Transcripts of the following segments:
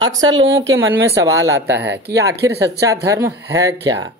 अक्सर लोगों के मन में सवाल आता है कि आखिर सच्चा धर्म है क्या?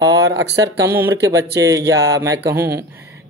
और अक्सर कम उम्र के बच्चे या मैं कहूँ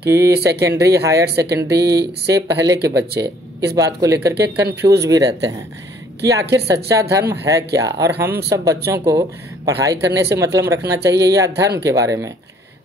कि सेकेंडरी हायर सेकेंडरी से पहले के बच्चे, इस बात को लेकर के कंफ्यूज भी रहते हैं कि आखिर सच्चा धर्म है क्या? और हम सब बच्चों को पढ़ाई करने से मतलब रखना चाहिए या धर्म के बारे में?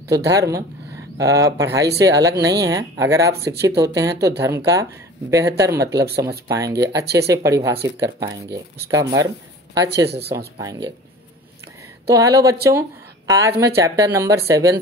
तो धर्म पढ़ाई से अलग नहीं है। अगर आप शिक्षित होते हैं तो धर्म का बेहतर मतलब समझ पाएँगे, अच्छे से परिभाषित कर पाएँगे। उसका मर्म अच्छे से समझ पाएँगे। तो हेलो बच्चों, आज मैं चैप्टर नंबर सेवेंथ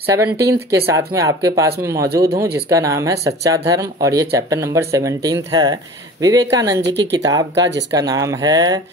सेवनटींथ के साथ में आपके पास में मौजूद हूँ, जिसका नाम है सच्चा धर्म, और ये चैप्टर नंबर सेवनटींथ है। विवेकानंद जी की किताब का, जिसका नाम है,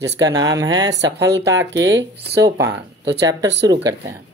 जिसका नाम है सफलता के सोपान। तो चैप्टर शुरू करते हैं।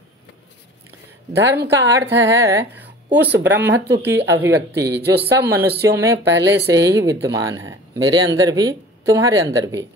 धर्म का अर्थ है उस ब्रह्मत्व की अभिव्यक्ति, जो सब मनुष्यों में पहले से ही विद्यमान है। मेरे अंदर भी, तुम्हारे अंदर भी।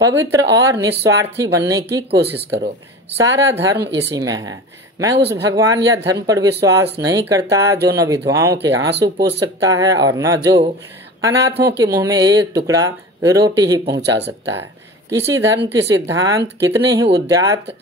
पवित्र और निस्वार्थी बनने की कोशिश करो। सारा धर्म इसी में है। मैं उस भगवान या धर्म पर विश्वास नहीं करता, जो न विधवाओं के आँसू पोस सकता है और न जो अनाथों के मुँह में एक टुकड़ा रोटी ही पहुँचा सकता है। किसी धर्म के सिद्धांत कितने ही उद्यात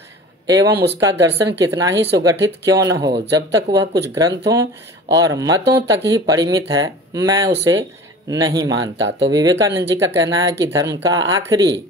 एवं उसका दर्शन कितना ही सुगठित क्यों न हो, जब तक वह कुछ ग्रंथों और मतों तक ही परिमित है, मैं उसे नहीं मानता। तो विवेकानंद जी का कहना है कि धर्म का आखिरी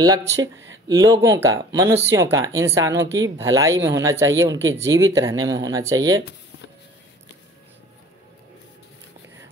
लक्ष्य लोगों का, मनुष्यों का, इंसानों की भलाई में होना चाहिए, उनके जीवित रहने में होना चाहिए।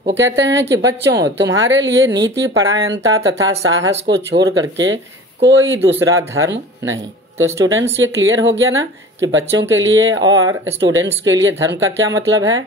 वो कहते हैं कि, बच्चों, तुम्हारे लिए नीति, परायणता तथा साहस को छोड़ करके कोई दूसरा धर्म नहीं। तो स्टूडेंट्स ये क्लियर हो गया ना कि बच्चों के लिए और स्टूडेंट्स के लिए धर्म का क्या मतलब है?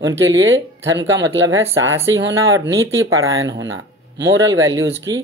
उनके लिए धर्म का मतलब है साहसी होना और नीति परायण होना मोरल वैल्यूज़ की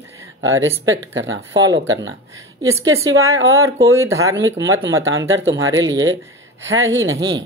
रिस्पेक्ट करना फॉलो करना। इसके सिवाय और कोई धार्मिक मत, मतांतर तुम्हारे लिए है ही नहीं।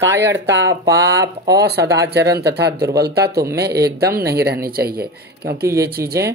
कायरता, पाप, असदाचरण तथा दुर्बलता तुम में एकदम नहीं रहनी चाहिए, क्योंकि ये चीज़ें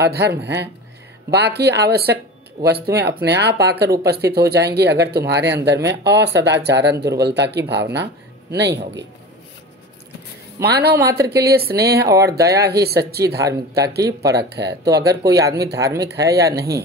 अधर्म हैं। बाकी आवश्यक वस्तुएँ अपने आप आकर उपस्थित हो जाएँगी अगर तुम्हारे अंदर में असदाचारण दुर्बलता की भावना नहीं होगी। मानव मात्र के लिए स्नेह और दया ही सच्ची धार्मिकता की परख है। तो अगर कोई आदमी धार्मिक है या नहीं,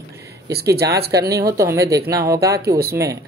इसकी जाँच करनी हो तो हमें देखना होगा कि उसमें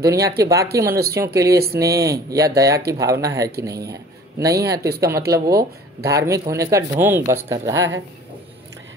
दुनिया के बाकी मनुष्यों के लिए स्नेह या दया की भावना है कि नहीं है। नहीं है तो इसका मतलब वो धार्मिक होने का ढोंग बस कर रहा है।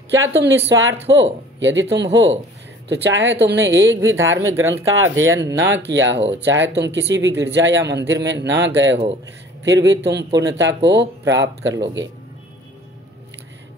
क्या तुम निस्वार्थ हो? यदि तुम हो तो चाहे तुमने एक भी धार्मिक ग्रंथ का अध्ययन न किया हो, चाहे तुम किसी भी गिरजा या मंदिर में न गए हो, फिर भी तुम पूर्णता को प्राप्त कर लोगे।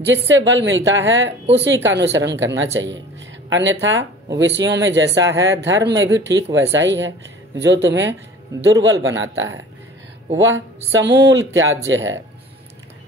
जिससे बल मिलता है, उसी का अनुसरण करना चाहिए। अन्यथा, विषयों में जैसा है, धर्म में भी ठीक वैसा ही है, जो तुम्हें दुर्बल बनाता है। वह समूल त्याज्य है।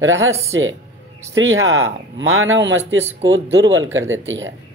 रहस्य, स्त्रीहा, मानव मस्तिष्क को दुर्बल कर देती है।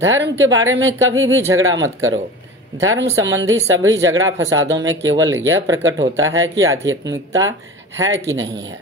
धर्म के बारे में कभी भी झगड़ा मत करो। धर्म संबंधी सभी झगड़ा फसादों में केवल यह प्रकट होता है कि आध्यात्मिकता है कि नहीं है।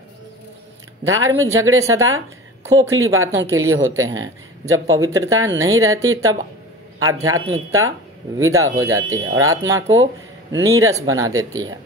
धार्मिक झगड़े सदा खोखली बातों के लिए होते हैं। जब पवित्रता नहीं रहती, तब आध्यात्मिकता विदा हो जाती है और आत्मा को नीरस बना देती है।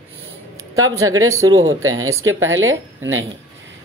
तब झगड़े शुरू होते हैं, इसके पहले नहीं।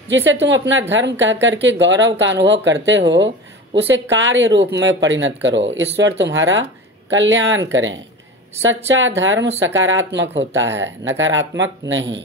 जिसे तुम अपना धर्म कह करके गौरव का अनुभव करते हो उसे कार्य रूप में परिणत करो। ईश्वर तुम्हारा कल्याण करें। सच्चा धर्म सकारात्मक होता है, नकारात्मक नहीं।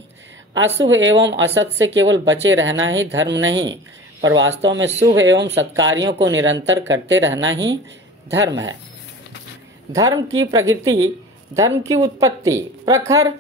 अशुभ एवं असत से केवल बचे रहना ही धर्म नहीं, पर वास्तव में शुभ एवं सत्कार्यों को निरंतर करते रहना ही धर्म है। धर्म की प्रकृति धर्म की उत्पत्ति प्रखर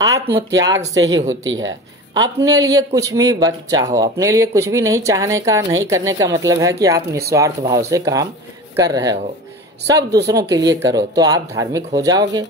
आत्म त्याग से ही होती है। अपने लिए कुछ भी बच चाहो, अपने लिए कुछ भी नहीं चाहने का, नहीं करने का मतलब है कि आप निस्वार्थ भाव से काम कर रहे हो। सब दूसरों के लिए करो तो आप धार्मिक हो जाओगे।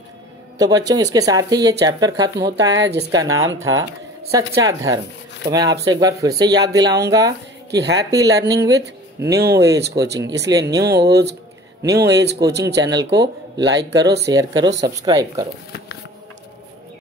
तो बच्चों, इसके साथ ही ये चैप्टर खत्म होता है, जिसका नाम था सच्चा धर्म। तो मैं आपसे एक बार फिर से याद दिलाऊँगा कि happy learning with New Age Coaching इसलिए New Age New Age Coaching channel को लाइक करो शेयर करो सब्सक्राइब करो।